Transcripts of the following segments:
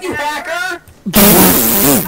what, you hacker?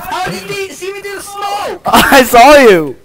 How did you see me through the smoke? I saw you.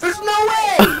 There's no way!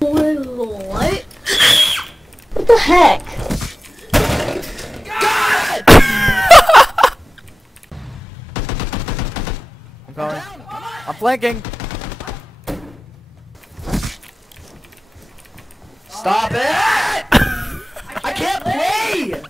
What? What the heck? God! I'm going. I'm flanking. Stop it! I can't play!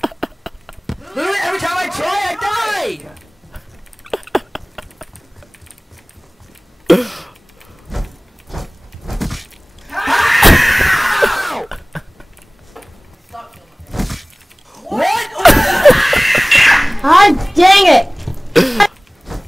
Literally every time I try, I die! How? What? Ah, dang it!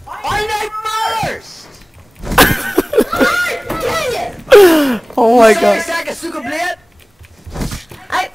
I'm not first! God dang it! Oh my god. Saka Suka Blit. I.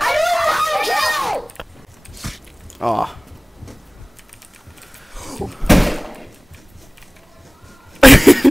I don't want to kill! Oh.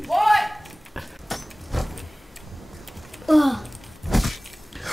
What? Ugh.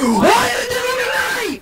Why did you do me?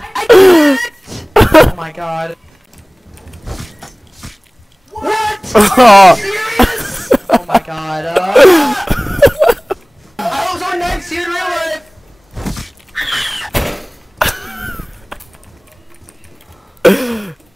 I did it! Oh my god. What? Oh. Serious? Oh my god. Uh, I was on next in real life.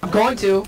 I'm going to.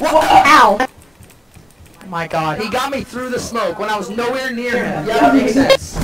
Ow! Oh my god, he got me through the smoke when I was nowhere near him. Yeah, that makes sense.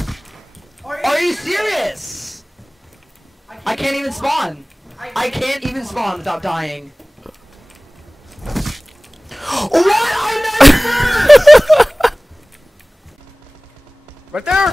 Are you serious? I can't even spawn. I can't even spawn without dying. What? I'm not first! Right there.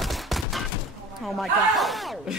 Oh my god.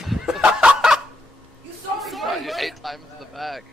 Shot you eight times in the back.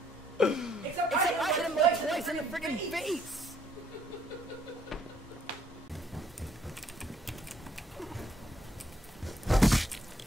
Except I hit him like twice in the freaking face.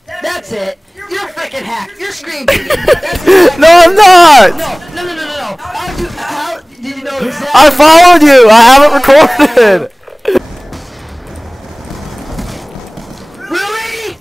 That's it. You're freaking. You're screaming. No, I'm not. No, no, no, no, no, no. How did you, how did you know exactly? I followed you. I haven't recorded. Really?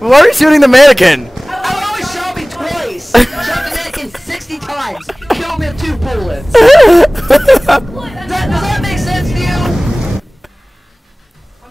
Why are you shooting the mannequin? I always shot me twice. shot the mannequin 60 times. Killed him with two bullets. That,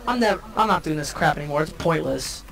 I'm never. I'm not doing this crap anymore. It's pointless.